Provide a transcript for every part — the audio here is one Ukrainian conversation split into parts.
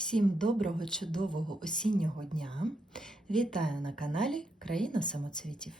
Всім доброго, чудового осіннього дня! Вітаю на каналі Країна самоцвітів.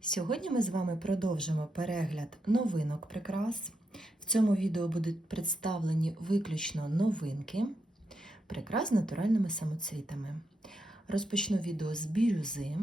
Сьогодні ми з вами продовжимо перегляд новинок прикрас. В цьому відео будуть представлені виключно новинки прикрас з натуральними самоцвітами. Розпочну відео з бірюзи.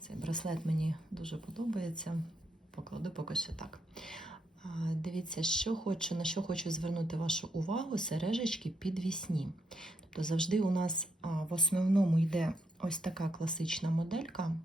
Цей браслет мені дуже подобається. Покладу поки що так. Дивіться, що хочу, на що хочу звернути вашу увагу, сережечки підвісні. Тобто завжди у нас в основному йде ось така класична моделька,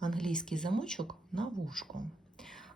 англійський замочок на вушко.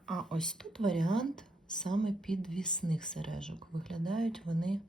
А ось тут варіант саме підвісних сережок. Виглядають вони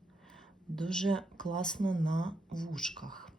дуже класно на вушках.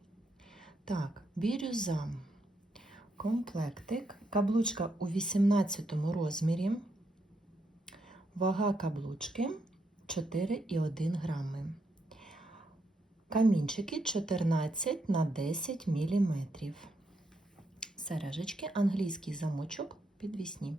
Так, бірюза. Комплектик. Каблучка у 18 розмірі. Вага каблучки 4,1 грами. Камінчики 14 на 10 мм. Сережечки, англійський замочок підвісні.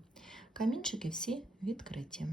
Камінчики всі відкриті.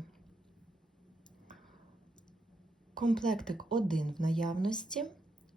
Комплектик 1 в наявності.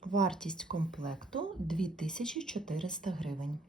Вартість комплекту 2400 гривень.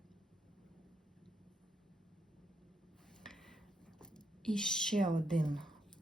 І ще один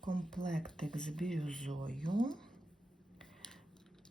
комплектик з бірюзою.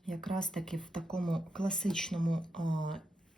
Якраз таки в такому класичному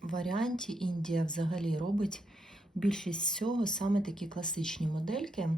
варіанті Індія взагалі робить більшість всього саме такі класичні модельки,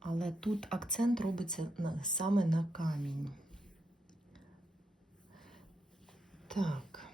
але тут акцент робиться саме на камінь. Так,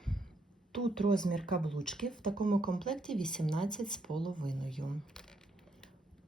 тут розмір каблучки в такому комплекті 18,5.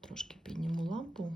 Трошки підніму лампу.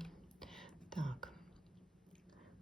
Так.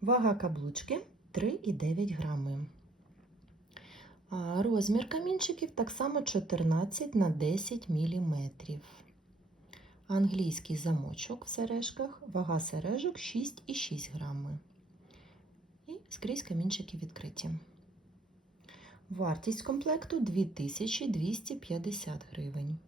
Вага каблучки 3,9 грами. Розмір камінчиків так само 14 на 10 мм. Англійський замочок в сережках, вага сережок 6,6 грами. І скрізь камінчики відкриті. Вартість комплекту 2250 гривень.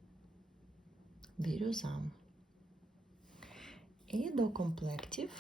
Бірюза. І до комплектів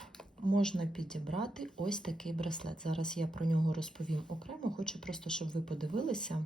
можна підібрати ось такий браслет. Зараз я про нього розповім окремо, хочу просто, щоб ви подивилися.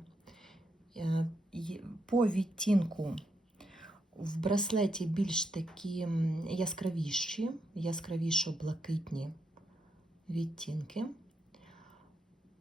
Е, по відтінку в браслеті більш такі яскравіші, яскравішо-блакитні відтінки.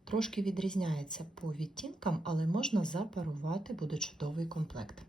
Трошки відрізняється по відтінкам, але можна запарувати, буде чудовий комплект.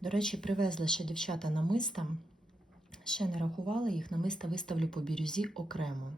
До речі, привезли ще дівчата намиста. Ще не рахувала їх, намиста виставлю по бірюзі окремо.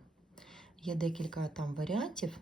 Є декілька там варіантів,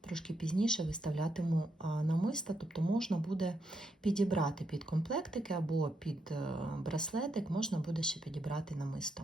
трошки пізніше виставлятиму намиста, тобто можна буде підібрати під комплектики або під браслетик, можна буде ще підібрати намисто.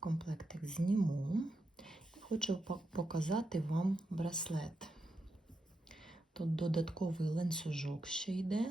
Комплектик зніму і хочу показати вам браслет. Тут додатковий ланцюжок ще йде.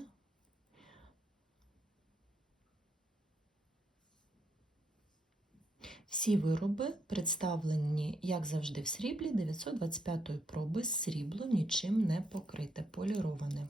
Всі вироби представлені, як завжди, в сріблі 925 проби з срібло нічим не покрите, поліроване.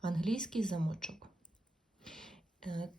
Англійський замочок.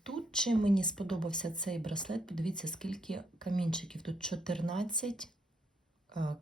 Тут, чим мені сподобався цей браслет, подивіться, скільки камінчиків. Тут 14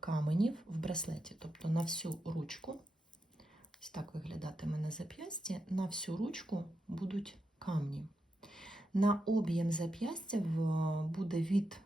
каменів в браслеті, тобто на всю ручку. Ось так виглядатиме на зап'ясті. На всю ручку будуть камні. На об'єм зап'ястя буде від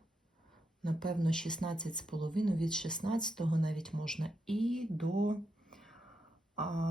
напевно, 16,5, від 16 навіть можна, і до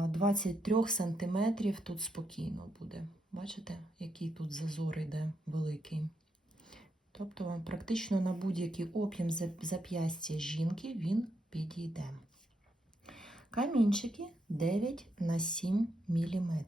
23 см тут спокійно буде. Бачите, який тут зазор йде великий. Тобто, практично на будь-який об'єм зап'ястя жінки він підійде. Камінчики 9 на 7 мм.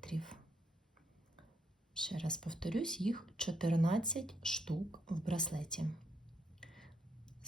Ще раз повторюсь, їх 14 штук в браслеті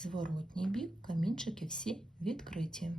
зворотній бік, камінчики всі відкриті.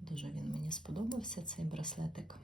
Дуже він мені сподобався, цей браслетик.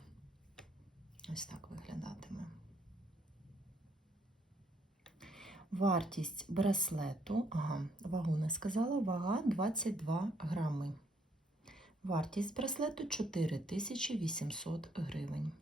Ось так виглядатиме. Вартість браслету, ага, вагу не сказала, вага 22 грами. Вартість браслету 4800 гривень.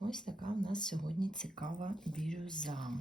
Ось така в нас сьогодні цікава бірюза.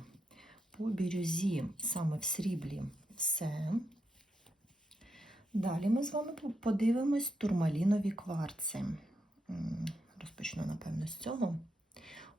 По бірюзі саме в сріблі все. Далі ми з вами подивимось турмалінові кварци. Розпочну, напевно, з цього.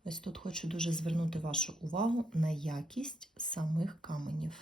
Ось тут хочу дуже звернути вашу увагу на якість самих каменів.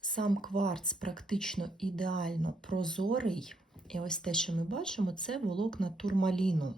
Сам кварц практично ідеально прозорий. І ось те, що ми бачимо, це волокна турмаліну.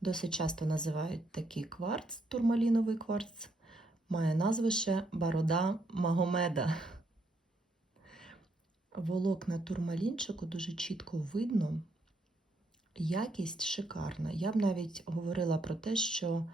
Досить часто називають такий кварц, турмаліновий кварц, має назву ще Барода Магомеда. Волокна турмалінчику дуже чітко видно. Якість шикарна. Я б навіть говорила про те, що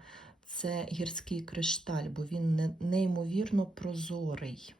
це гірський кришталь, бо він неймовірно прозорий.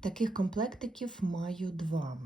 Таких комплектиків маю два.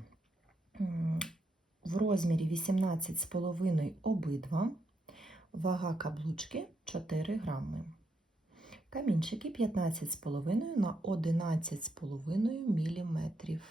В розмірі 18,5 обидва. Вага каблучки 4 грами. Камінчики 15,5 на 11,5 міліметрів.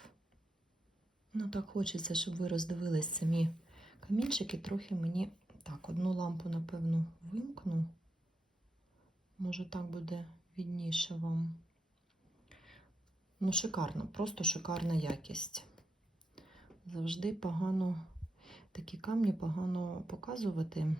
Ну, так хочеться, щоб ви роздивились самі камінчики. Трохи мені. Так, одну лампу, напевно, вимкну. Може, так буде відніше вам. Ну, шикарно, просто шикарна якість. Завжди погано такі камні погано показувати.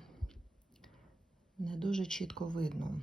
Не дуже чітко видно.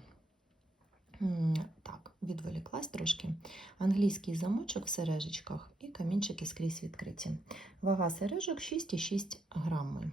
Так, відволіклась трошки. Англійський замочок в сережечках і камінчики скрізь відкриті. Вага сережок 6,6 грами.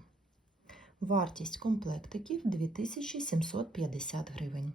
Вартість комплектиків 2750 гривень.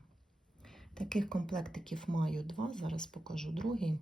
Таких комплектиків маю два. Зараз покажу другий.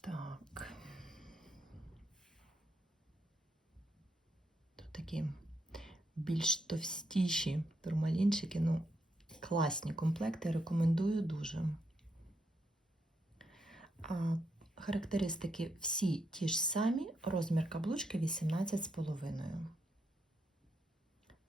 Так. Тут такі більш товстіші турмалінчики. Ну, класні комплекти, рекомендую дуже. А, характеристики всі ті ж самі, розмір каблучки 18,5.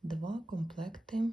Два комплекти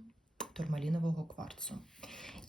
турмалінового кварцу.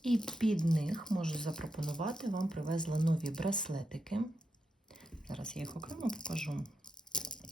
І під них можу запропонувати вам привезла нові браслетики. Зараз я їх окремо покажу.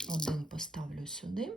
Один поставлю сюди.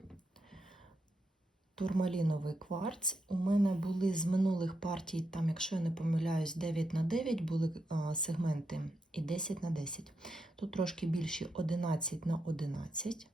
Турмаліновий кварц. У мене були з минулих партій, там, якщо я не помиляюсь, 9 на 9 були а, сегменти і 10 на 10. Тут трошки більші 11 на 11.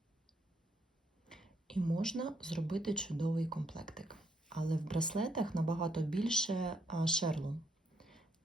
І можна зробити чудовий комплектик. Але в браслетах набагато більше а, шерлу.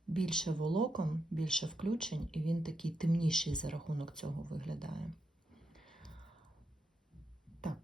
Більше волокон, більше включень, і він такий темніший за рахунок цього виглядає.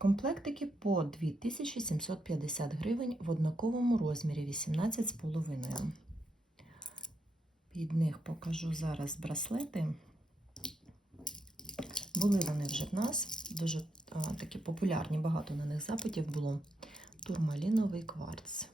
Комплектики по 2750 гривень в однаковому розмірі 18,5. Під них покажу зараз браслети. Були вони вже в нас, дуже а, такі популярні, багато на них запитів було. Турмаліновий кварц.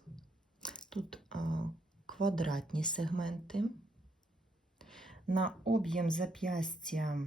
Тут а, квадратні сегменти. На об'єм зап'ястя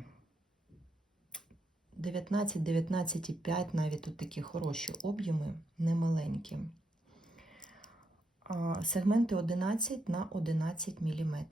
19, 19,5, навіть тут такі хороші об'єми, немаленькі. Сегменти 11 на 11 мм.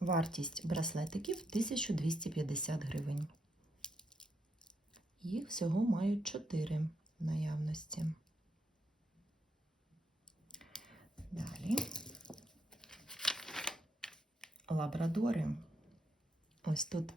Вартість браслетиків 1250 гривень. Їх всього мають 4 в наявності. Далі. Лабрадори. Ось тут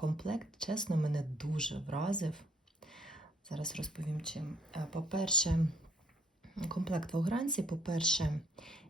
комплект, чесно, мене дуже вразив. Зараз розповім чим. Е, По-перше, комплект в огранці, по-перше,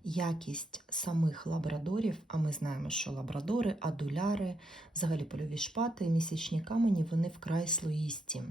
якість самих лабрадорів, а ми знаємо, що лабрадори, адуляри, взагалі польові шпати, місячні камені, вони вкрай слоїсті.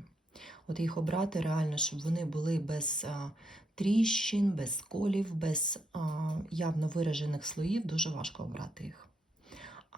От їх обрати реально, щоб вони були без а, тріщин, без сколів, без а, явно виражених слоїв, дуже важко обрати їх.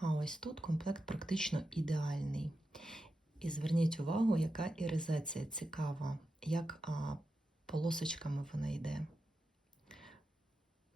А ось тут комплект практично ідеальний. І зверніть увагу, яка іризація цікава, як а, полосочками вона йде.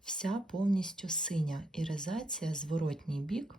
Вся повністю синя іризація, зворотній бік.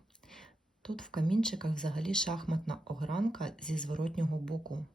Тут в камінчиках взагалі шахматна огранка зі зворотнього боку.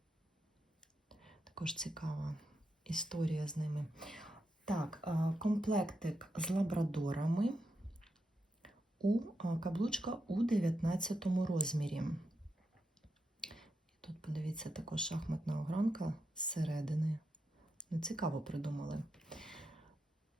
Також цікава історія з ними. Так, комплектик з лабрадорами у каблучка у 19 розмірі. Тут, подивіться, також шахматна огранка зсередини. Ну, цікаво придумали.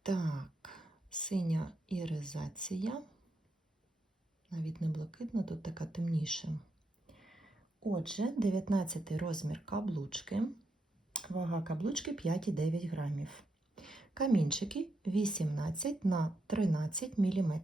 Так, синя іризація. Навіть не блакитна, тут така темніша. Отже, 19 розмір каблучки. Вага каблучки 5,9 грамів. Камінчики 18 на 13 мм.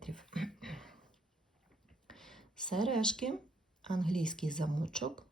Сережки, англійський замочок.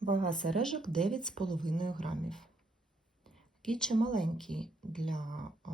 Вага сережок 9,5 грамів. Такий чималенький для а,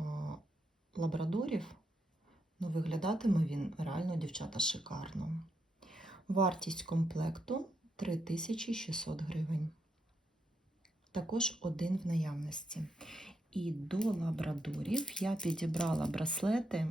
лабрадорів. Ну, виглядатиме він реально, дівчата, шикарно. Вартість комплекту 3600 гривень. Також один в наявності. І до лабрадорів я підібрала браслети.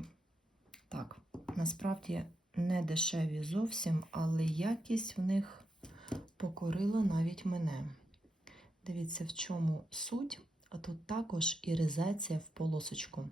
Так, насправді не дешеві зовсім, але якість в них покорила навіть мене. Дивіться, в чому суть. А тут також іризація в полосочку.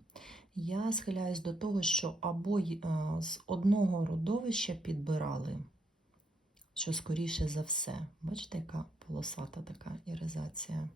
Я схиляюсь до того, що або з одного родовища підбирали, що скоріше за все. Бачите, яка полосата така іризація.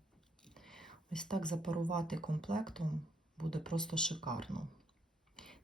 Ось так запарувати комплектом буде просто шикарно.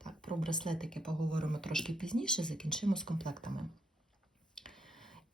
Так, про браслетики поговоримо трошки пізніше, закінчимо з комплектами.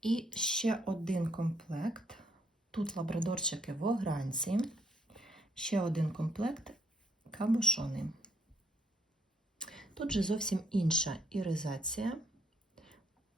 І ще один комплект. Тут лабрадорчики в огранці. Ще один комплект кабушони. Тут же зовсім інша іризація.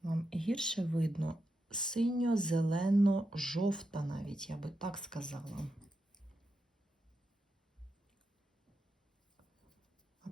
Вам гірше видно синьо-зелено-жовта навіть, я би так сказала.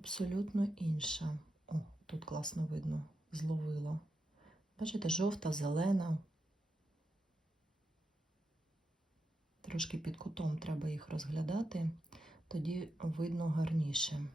Абсолютно інша. О, тут класно видно, зловила. Бачите, жовта, зелена. Трошки під кутом треба їх розглядати, тоді видно гарніше.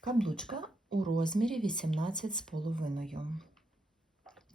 Каблучка у розмірі 18,5.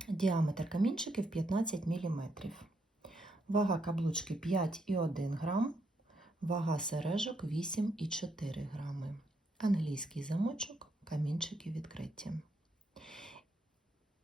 Діаметр камінчиків 15 мм. Вага каблучки 5,1 грам. Вага сережок 8,4 грами. Англійський замочок, камінчики відкриті.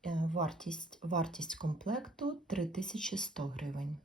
Е, Вартість, вартість комплекту 3100 гривень.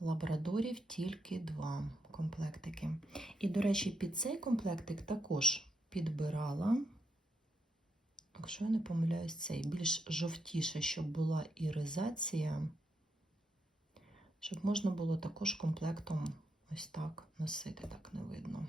Лабрадорів тільки два комплектики. І, до речі, під цей комплектик також підбирала, якщо я не помиляюсь, цей більш жовтіше, щоб була іризація, щоб можна було також комплектом ось так носити, так не видно.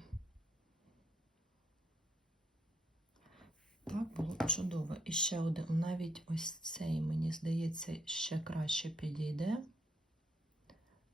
Так, було чудово. І ще один, навіть ось цей, мені здається, ще краще підійде.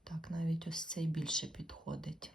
Так, навіть ось цей більше підходить.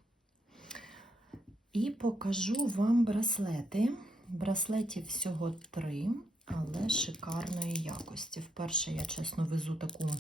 І покажу вам браслети. Браслетів всього три, але шикарної якості. Вперше я, чесно, везу таку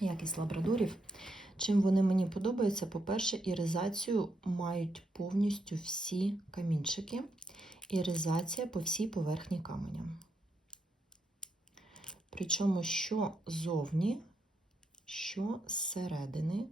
якість лабрадорів. Чим вони мені подобаються? По-перше, іризацію мають повністю всі камінчики. Іризація по всій поверхні каменя. Причому, що зовні, що зсередини,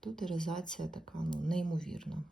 тут іризація така ну, неймовірна.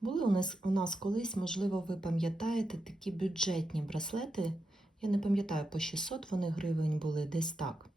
Були у нас, у нас колись, можливо, ви пам'ятаєте такі бюджетні браслети. Я не пам'ятаю, по 600 вони гривень були десь так.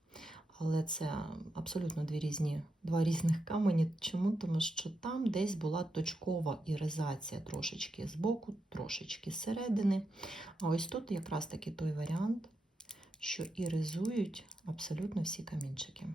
Але це абсолютно дві різні, два різних камені. Чому? Тому що там десь була точкова іризація трошечки з боку, трошечки зсередини. А ось тут якраз таки той варіант, що іризують абсолютно всі камінчики.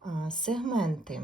А, сегменти.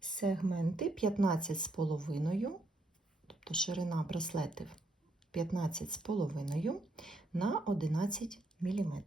Сегменти 15,5, тобто ширина браслетів 15,5 на 11 мм.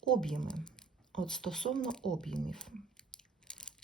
Об'єми. От стосовно об'ємів.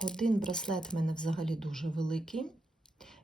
Один браслет в мене взагалі дуже великий.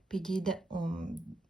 Підійде о,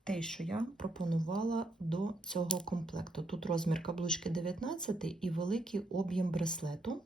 те, що я пропонувала до цього комплекту. Тут розмір каблучки 19 і великий об'єм браслету.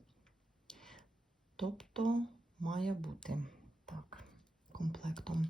Тобто має бути комплектом.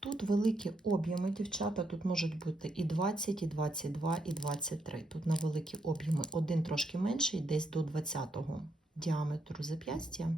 Тут великі об'єми, дівчата, тут можуть бути і 20, і 22, і 23. Тут на великі об'єми один трошки менший, десь до 20-го діаметру зап'ястя.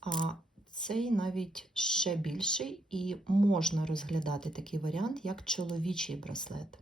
А цей навіть ще більший, і можна розглядати такий варіант, як чоловічий браслет.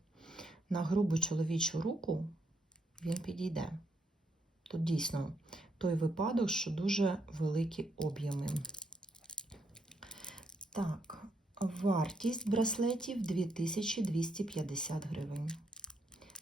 На грубу чоловічу руку він підійде. Тут дійсно той випадок, що дуже великі об'єми. Так, Вартість браслетів 2250 гривень.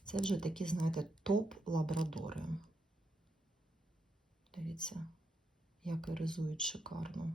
Це вже такі, знаєте, топ-лабрадори. Дивіться, як ризують шикарно.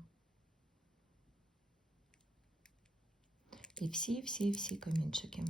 І всі-всі-всі камінчики.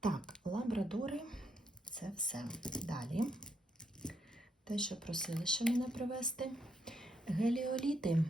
Так, лабрадори це все. Далі. Те, що просили ще мене привезти. Геліоліти,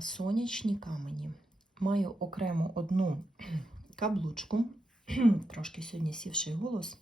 сонячні камені. Маю окремо одну каблучку. Трошки сьогодні сівший голос.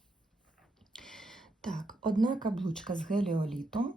Так, одна каблучка з геліолітом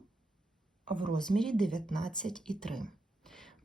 в розмірі 19,3.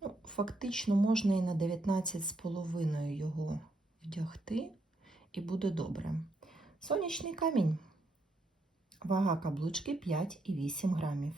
Ну, фактично можна і на 19,5 його вдягти, і буде добре. Сонячний камінь. Вага каблучки 5,8 грамів.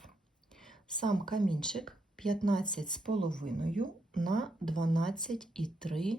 Сам камінчик 15,5 на 12,3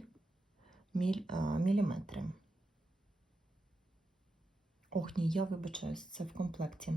міль, а, міліметри. Ох, ні, я вибачаюсь, це в комплекті.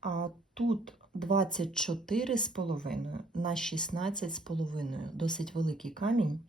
А тут 24,5 на 16,5. Досить великий камінь.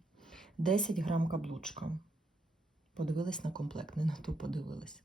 10 грам каблучка. Подивились на комплект, не на ту подивились.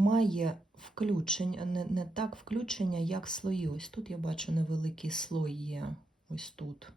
Має включення, не, не так включення, як слої. Ось тут я бачу невеликий слой є. Ось тут.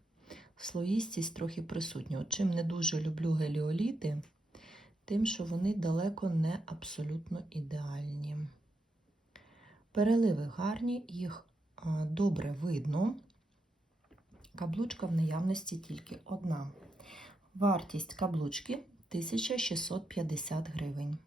Слоїстість трохи присутня. От чим не дуже люблю геліоліти, тим, що вони далеко не абсолютно ідеальні. Переливи гарні, їх добре видно. Каблучка в наявності тільки одна. Вартість каблучки 1650 гривень.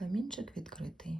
Камінчик відкритий.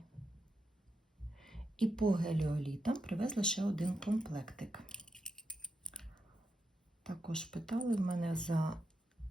І по геліолітам привезла ще один комплектик. Також питали в мене за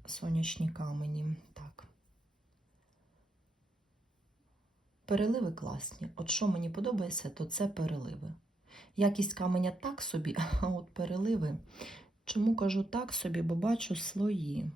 сонячні камені. Так. Переливи класні. От що мені подобається, то це переливи. Якість каменя так собі, а от переливи. Чому кажу так собі, бо бачу слої.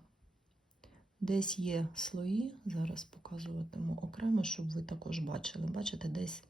Десь є слої, зараз показуватиму окремо, щоб ви також бачили. Бачите, десь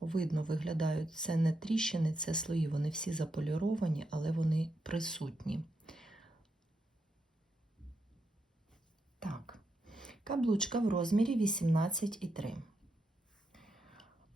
видно виглядають це не тріщини, це слої. Вони всі заполіровані, але вони присутні. Так, каблучка в розмірі 18,3.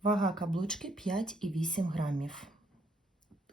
Вага каблучки 5,8 грамів.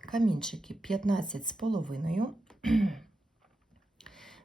Камінчики 15,5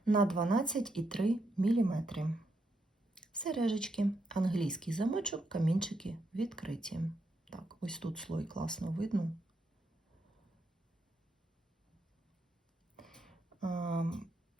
на 12,3 мм. Сережечки, англійський замочок, камінчики відкриті. Так, ось тут слой класно видно.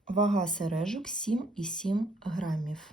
Вага сережок 7,7 грамів.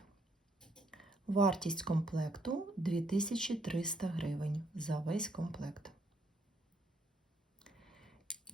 Вартість комплекту 2300 гривень за весь комплект.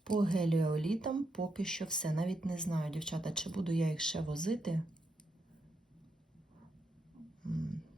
По геліолітам поки що все. Навіть не знаю, дівчата, чи буду я їх ще возити.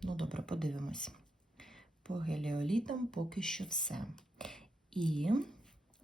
Ну, добре, подивимось. По геліолітам поки що все. І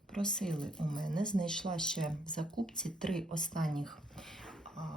просили у мене, знайшла ще в закупці три останніх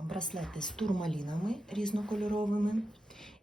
браслети з турмалінами різнокольоровими.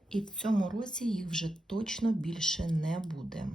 І в цьому році їх вже точно більше не буде.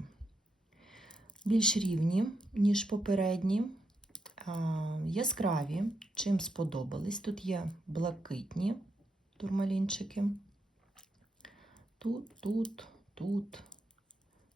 Більш рівні, ніж попередні, яскраві, чим сподобались. Тут є блакитні турмалінчики. Тут, тут, тут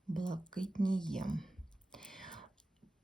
блакитні є.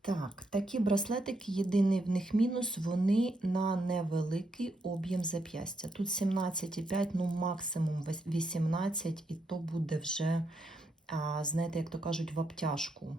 Так, такі браслетики, єдиний в них мінус, вони на невеликий об'єм зап'ястя. Тут 17,5, ну максимум 18, і то буде вже, знаєте, як то кажуть, в обтяжку.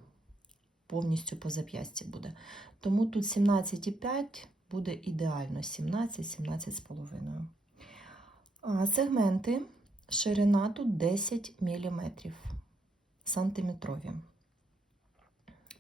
Повністю по зап'ясті буде. Тому тут 17,5 буде ідеально 17-17,5. Сегменти ширина тут 10 мм сантиметрові.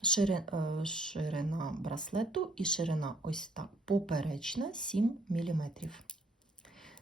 Ширина, ширина браслету і ширина ось так поперечна 7 мм.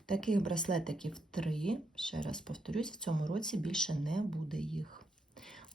Таких браслетиків 3, ще раз повторюсь, в цьому році більше не буде їх.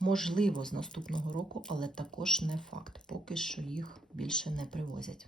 Можливо, з наступного року, але також не факт, поки що їх більше не привозять.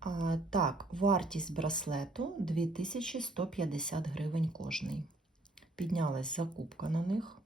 А, Так, вартість браслету 2150 гривень кожний. Піднялась закупка на них.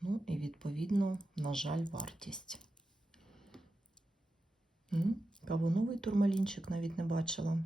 Ну і, відповідно, на жаль, вартість. Кавуновий турмалінчик навіть не бачила.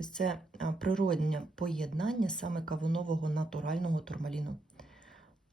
Ось це а, природнє поєднання саме кавунового натурального турмаліну.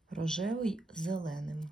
Рожевий зеленим.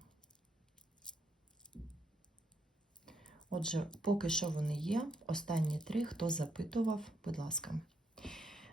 Отже, поки що вони є. Останні три, хто запитував, будь ласка.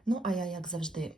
Ну, а я, як завжди,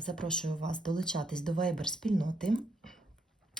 запрошую вас долучатись до Viber спільноти,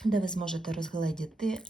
де ви зможете розгледіти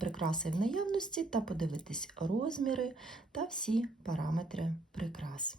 прикраси в наявності та подивитись розміри та всі параметри прикрас.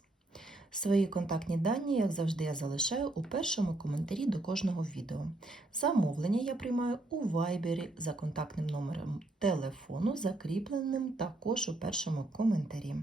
Свої контактні дані, як завжди, я залишаю у першому коментарі до кожного відео. Замовлення я приймаю у Viber за контактним номером телефону, закріпленим також у першому коментарі.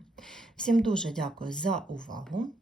Всім дуже дякую за увагу.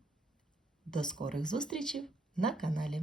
До скорих зустрічей на каналі.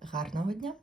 Гарного дня!